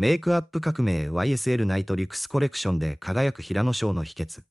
メイクアップ革命 YSL ナイトリクスコレクションで輝く平野翔の秘訣。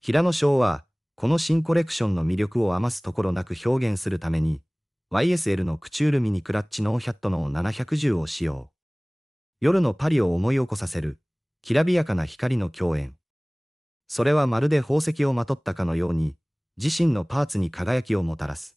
平野翔は、この新コレクションの魅力を余すところなく表現するために、YSL のクチュールミニクラッチノーヒャットの710を使用。夜のパリを思い起こさせる、きらびやかな光の共演。それはまるで宝石をまとったかのように、自身のパーツに輝きをもたらす。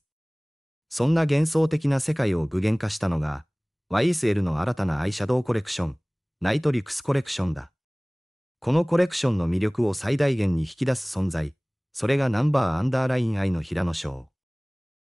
そんな幻想的な世界を具現化したのが、YSL の新たなアイシャドウコレクション、ナイトリクスコレクションだ。このコレクションの魅力を最大限に引き出す存在、それがナンバーアンダーラインアイの平野翔。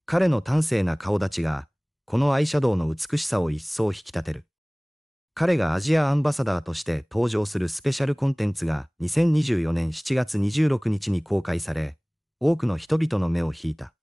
彼の端正な顔立ちが、このアイシャドウの美しさを一層引き立てる。彼がアジアアンバサダーとして登場するスペシャルコンテンツが2024年7月26日に公開され、多くの人々の目を引いた。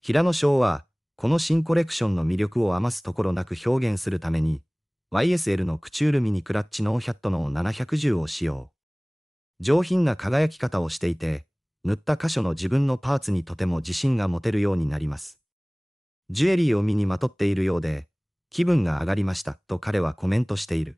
平野翔は、この新コレクションの魅力を余すところなく表現するために、YSL のクチュールミニクラッチノーヒャットの710を使用。上品な輝き方をしていて、塗った箇所の自分のパーツにとても自信が持てるようになります。ジュエリーを身にまとっているようで、気分が上がりましたと彼はコメントしている。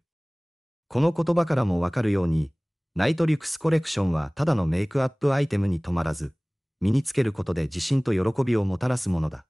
この言葉からもわかるように、ナイトリュクスコレクションはただのメイクアップアイテムに止まらず、身につけることで自信と喜びをもたらすものだ。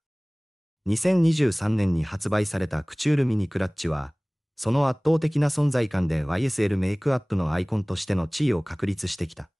2023年に発売されたクチュールミニクラッチは、その圧倒的な存在感で YSL メイクアップのアイコンとしての地位を確立してきた。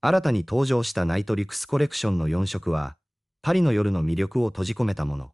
新たに登場したナイトリクスコレクションの4色は、パリの夜の魅力を閉じ込めたもの。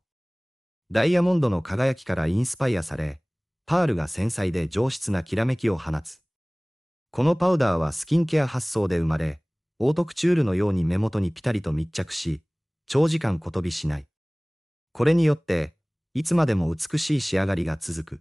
ダイヤモンドの輝きからインスパイアされ、パールが繊細で上質なきらめきを放つ。このパウダーはスキンケア発想で生まれ、オートクチュールのように目元にピタリと密着し、長時間小飛びしない。これによって、いつまでも美しい仕上がりが続く。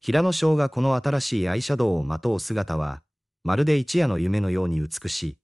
平野翔がこの新しいアイシャドウをまとう姿は、まるで一夜の夢のように美しい。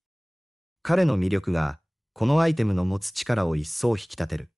彼の魅力が、このアイテムの持つ力を一層引き立てる。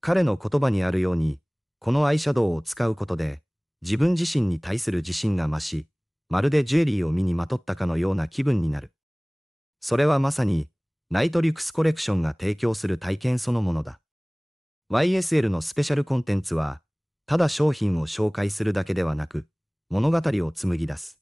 彼の言葉にあるように、このアイシャドウを使うことで、自分自身に対する自信が増し、まるでジュエリーを身にまとったかのような気分になる。それはまさに、ナイトリュクスコレクションが提供する体験そのものだ。YSL のスペシャルコンテンツは、ただ商品を紹介するだけではなく、物語を紡ぎ出す。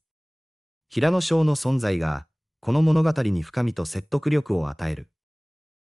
平野翔の存在が、この物語に深みと説得力を与える。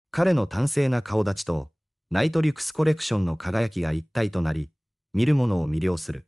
彼の端正な顔立ちと、ナイトリュクスコレクションの輝きが一体となり、見る者を魅了する。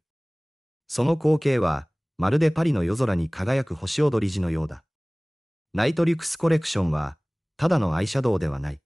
その光景は、まるでパリの夜空に輝く星踊り時のようだ。ナイトリュクスコレクションは、ただのアイシャドウではない。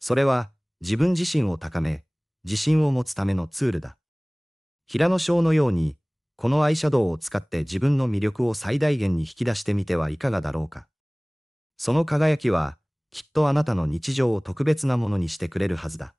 それは、自分自身を高め、自信を持つためのツールだ。平野翔のように、このアイシャドウを使って自分の魅力を最大限に引き出してみてはいかがだろうか。その輝きは、きっとあなたの日常を特別なものにしてくれるはずだ。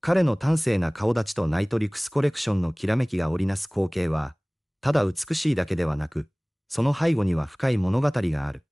彼の端正な顔立ちとナイトリクスコレクションのきらめきが織りなす光景は、ただ美しいだけではなく、その背後には深い物語がある。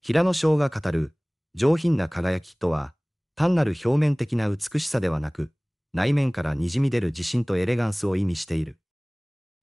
平野翔が語る上品な輝きとは、単なる表面的な美しさではなく、内面から滲み出る自信とエレガンスを意味している。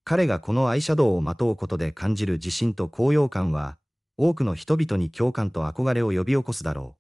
彼がこのアイシャドウをまとうことで感じる自信と高揚感は、多くの人々に共感と憧れを呼び起こすだろ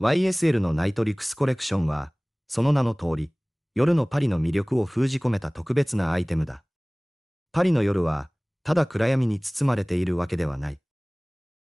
う。YSL のナイトリクスコレクションは、その名の通り、夜のパリの魅力を封じ込めた特別なアイテムだ。パリの夜は、ただ暗闇に包まれているわけではない。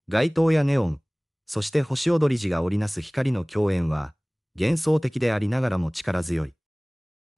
街灯やネオン、そして星踊り時が織りなす光の共演は、幻想的でありながらも力強い。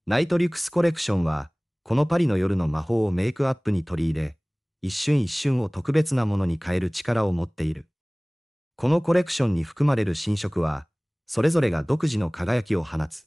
ナイトリクスコレクションは、このパリの夜の魔法をメイクアップに取り入れ、一瞬一瞬を特別なものに変える力を持っている。このコレクションに含まれる新色は、それぞれが独自の輝きを放つ。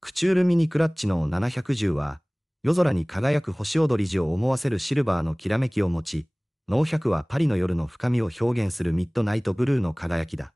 クチュールミニクラッチの710は、夜空に輝く星踊り時を思わせるシルバーのきらめきを持ち、ノー100はパリの夜の深みを表現するミッドナイトブルーの輝きだ。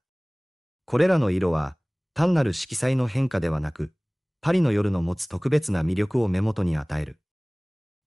これらの色は、単なる色彩の変化ではなく、パリの夜の持つ特別な魅力を目元に与える。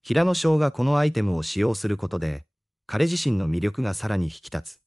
平野翔がこのアイテムを使用することで、彼自身の魅力がさらに引き立つ。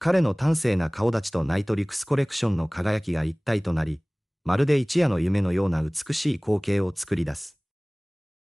彼の端正な顔立ちとナイトリクスコレクションの輝きが一体となり、まるで一夜の夢のような美しい光景を作り出す。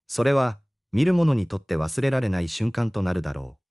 それは、見る者にとって忘れられない瞬間となるだろう。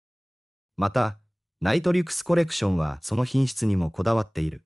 また、ナイトリュクスコレクションはその品質にもこだわっている。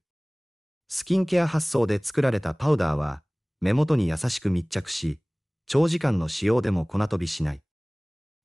スキンケア発想で作られたパウダーは、目元に優しく密着し、長時間の使用でも粉飛びしない。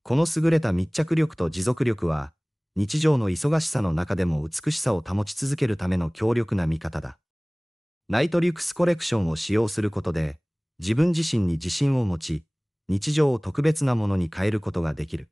この優れた密着力と持続力は、日常の忙しさの中でも美しさを保ち続けるための強力な味方だ。ナイトリュクスコレクションを使用することで、自分自身に自信を持ち、日常を特別なものに変えることができる。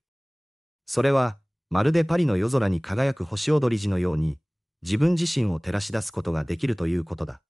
それは、まるでパリの夜空に輝く星踊り時のように、自分自身を照らし出すことができるということだ。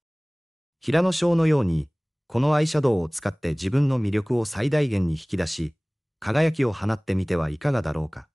平野翔のように、このアイシャドウを使って自分の魅力を最大限に引き出し、輝きを放ってみてはいかがだろうか。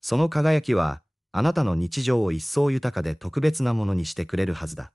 その輝きは、あなたの日常を一層豊かで特別なものにしてくれるはずだ。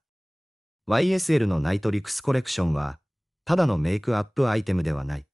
YSL のナイトリクスコレクションは、ただのメイクアップアイテムではない。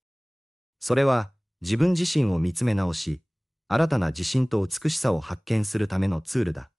それは、自分自身を見つめ直し、新たな自信と美しさを発見するためのツールだ。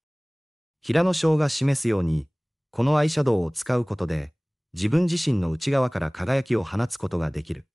平野翔が示すように、このアイシャドウを使うことで、自分自身の内側から輝きを放つことができる。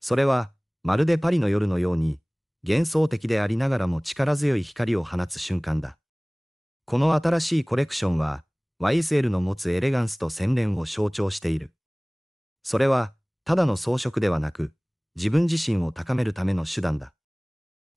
それは、まるでパリの夜のように、幻想的でありながらも力強い光を放つ瞬間だ。この新しいコレクションは、YSL の持つエレガンスと洗練を象徴している。それは、ただの装飾ではなく、自分自身を高めるための手段だ。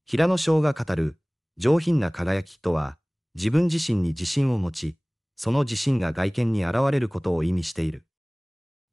平野翔が語る、上品な輝きとは、自分自身に自信を持ち、その自信が外見に現れることを意味している。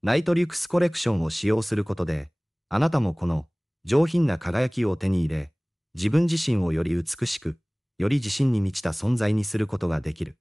ナイトリュクスコレクションを使用することで、あなたもこの上品な輝きを手に入れ、自分自身をより美しく、より自信に満ちた存在にすることができる。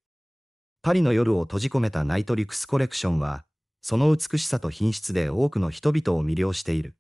パリの夜を閉じ込めたナイトリュクスコレクションは、その美しさと品質で多くの人々を魅了している。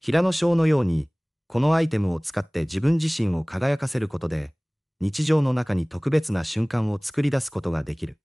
平野翔のように、このアイテムを使って自分自身を輝かせることで、日常の中に特別な瞬間を作り出すことができる。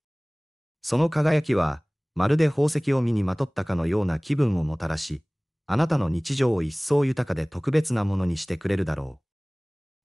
その輝きは、まるで宝石を身にまとったかのような気分をもたらし、あなたの日常を一層豊かで特別なものにしてくれるだろう。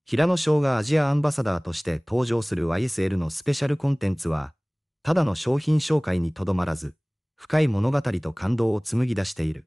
平野翔がアジアアンバサダーとして登場する YSL のスペシャルコンテンツは、ただの商品紹介にとどまらず、深い物語と感動を紡ぎ出している。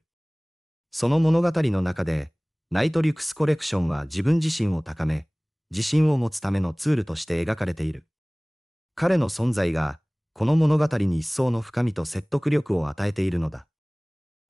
その物語の中で、ナイトリュクスコレクションは自分自身を高め、自信を持つためのツールとして描かれている。彼の存在が、この物語に一層の深みと説得力を与えているのだ。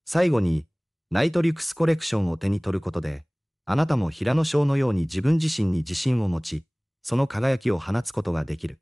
最後に、ナイトリュクスコレクションを手に取ることで、あなたも平野翔のように自分自身に自信を持ち、その輝きを放つことができる。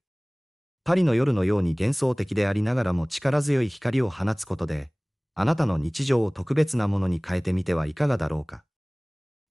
パリの夜のように幻想的でありながらも力強い光を放つことで、あなたの日常を特別なものに変えてみてはいかがだろうか。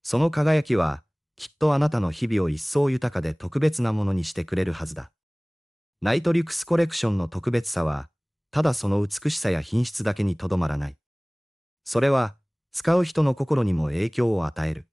その輝きは、きっとあなたの日々を一層豊かで特別なものにしてくれるはずだ。ナイトリュクスコレクションの特別さは、ただその美しさや品質だけにとどまらない。それは、使う人の心にも影響を与える。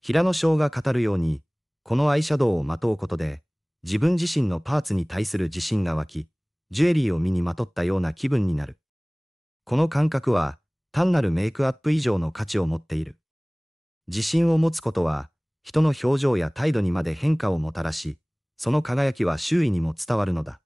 平野翔が語るように、このアイシャドウをまとうことで、自分自身のパーツに対する自信が湧き、ジュエリーを身にまとったような気分になる。この感覚は、単なるメイクアップ以上の価値を持っている。自信を持つことは、人の表情や態度にまで変化をもたらし、その輝きは周囲にも伝わるのだ。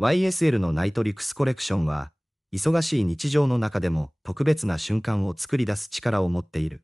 YSL のナイトリクスコレクションは、忙しい日常の中でも特別な瞬間を作り出す力を持っている。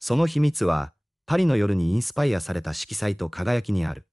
その秘密は、パリの夜にインスパイアされた色彩と輝きにある。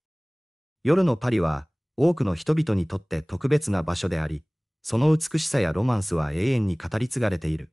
夜のパリは、多くの人々にとって特別な場所であり、その美しさやロマンスは永遠に語り継がれている。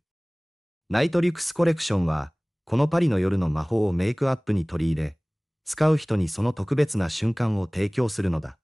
ナイトリクスコレクションは、このパリの夜の魔法をメイクアップに取り入れ、使う人にその特別な瞬間を提供するのだ。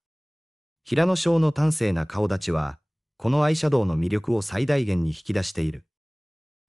平野翔の端正な顔立ちは、このアイシャドウの魅力を最大限に引き出している。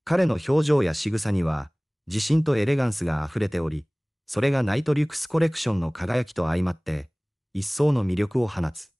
彼の表情や仕草には、自信とエレガンスが溢れており、それがナイトリュクスコレクションの輝きと相まって、一層の魅力を放つ。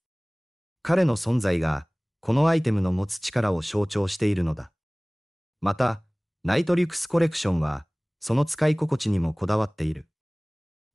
彼の存在が、このアイテムの持つ力を象徴しているのだ。また、ナイトリュクスコレクションは、その使い心地にもこだわっている。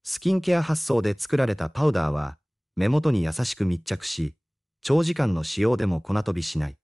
スキンケア発想で作られたパウダーは、目元に優しく密着し、長時間の使用でも粉飛びしない。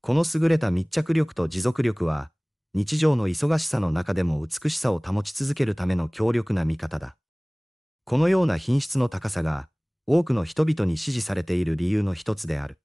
この優れた密着力と持続力は、日常の忙しさの中でも美しさを保ち続けるための強力な味方だ。このような品質の高さが、多くの人々に支持されている理由の一つである。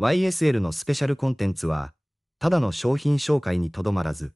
YSL のスペシャルコンテンツは、ただの商品紹介にとどまらず、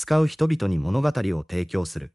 使う人々に物語を提供する。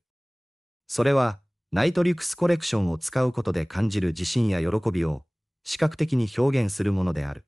それは、ナイトリクスコレクションを使うことで感じる自信や喜びを、視覚的に表現するものである。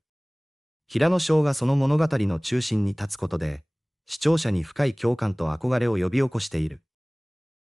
平野翔がその物語の中心に立つことで、視聴者に深い共感と憧れを呼び起こしている。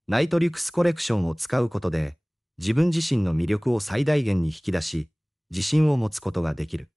ナイトリクスコレクションを使うことで、自分自身の魅力を最大限に引き出し、自信を持つことができる。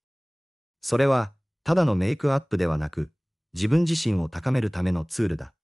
それは、ただのメイクアップではなく、自分自身を高めるためのツールだ。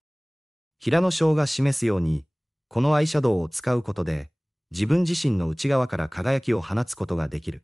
平野翔が示すように、このアイシャドウを使うことで、自分自身の内側から輝きを放つことができる。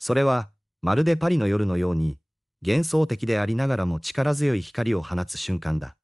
それは、まるでパリの夜のように、幻想的でありながらも力強い光を放つ瞬間だ。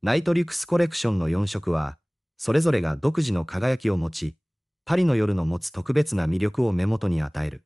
ナイトリュクスコレクションの4色は、それぞれが独自の輝きを持ち、パリの夜の持つ特別な魅力を目元に与える。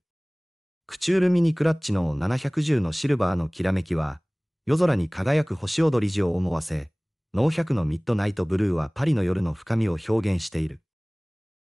クチュールミニクラッチの710のシルバーのきらめきは、夜空に輝く星踊り地を思わせ、ノー100のミッドナイトブルーはパリの夜の深みを表現している。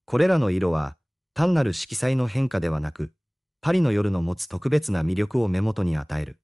これらの色は、単なる色彩の変化ではなく、パリの夜の持つ特別な魅力を目元に与える。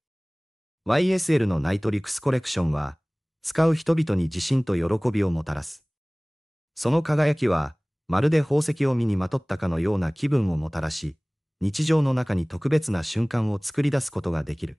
YSL のナイトリクスコレクションは、使う人々に自信と喜びをもたらす。その輝きは、まるで宝石を身にまとったかのような気分をもたらし、日常の中に特別な瞬間を作り出すことができる。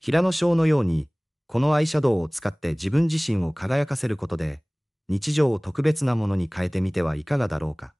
平野翔のように、このアイシャドウを使って自分自身を輝かせることで、日常を特別なものに変えてみてはいかがだろうか。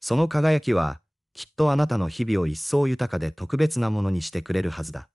その輝きは、きっとあなたの日々を一層豊かで特別なものにしてくれるはずだ。